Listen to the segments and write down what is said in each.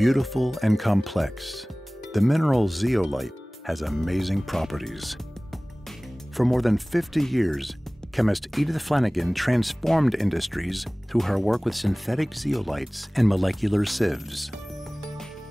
Beautiful and complex, the mineral zeolite has amazing properties. For more than 50 years, chemist Edith Flanigen transformed industries through her work with synthetic zeolites and molecular sieves.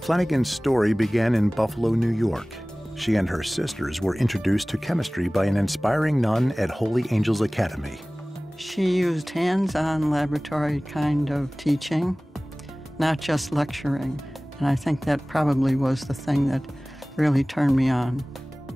Flanigen's story began in Buffalo, New York. She and her sisters were introduced to chemistry by an inspiring nun at Holy Angels Academy. She used hands-on laboratory kind of teaching, not just lecturing. And I think that probably was the thing that really turned me on.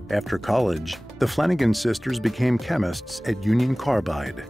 After college, the Flanigen sisters became chemists at Union Carbide.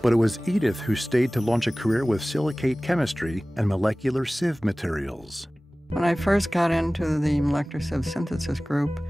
But it was Edith who stayed to launch a career with silicate chemistry and molecular sieve materials. When I first got into the molecular sieve synthesis group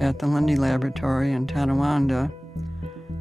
at the Linde Laboratory in Tonawanda,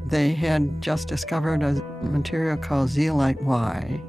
they had just discovered a material called zeolite Y,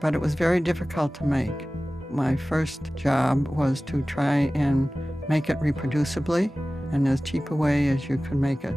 but it was very difficult to make. My first job was to try and make it reproducibly in as cheap a way as you could make it.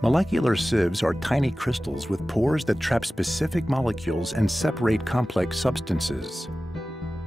Molecular sieves are tiny crystals with pores that trap specific molecules and separate complex substances.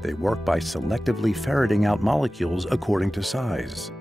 They work by selectively ferreting out molecules according to size.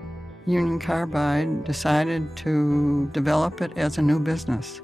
Union Carbide decided to develop it as a new business.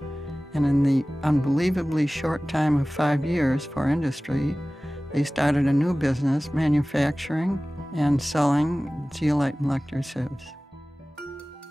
And in the unbelievably short time of five years for industry, they started a new business manufacturing and selling zeolite and molecular sieves.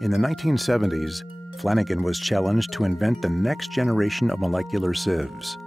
In the 1970s, Flanigen was challenged to invent the next generation of molecular sieves.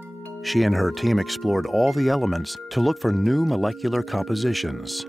She and her team explored all the elements to look for new molecular compositions.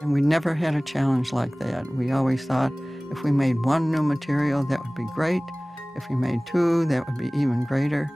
And we never had a challenge like that. We always thought if we made one new material, that would be great. If we made two, that would be even greater.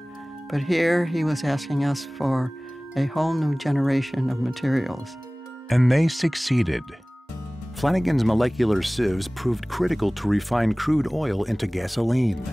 But here he was asking us for a whole new generation of materials. And they succeeded. Flanigen's molecular sieves proved critical to refine crude oil into gasoline.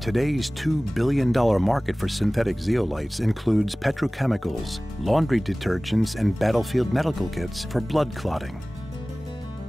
Today's $2 billion market for synthetic zeolites includes petrochemicals, laundry detergents, and battlefield medical kits for blood clotting.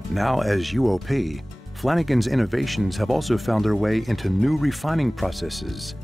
Now, as UOP, Flanigen's innovations have also found their way into new refining processes.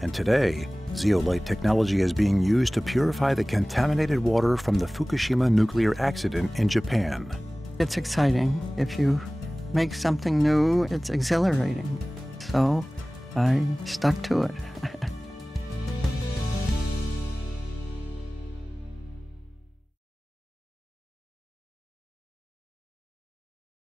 And today, zeolite technology is being used to purify the contaminated water from the Fukushima nuclear accident in Japan. It's exciting. If you make something new, it's exhilarating. So I stuck to it.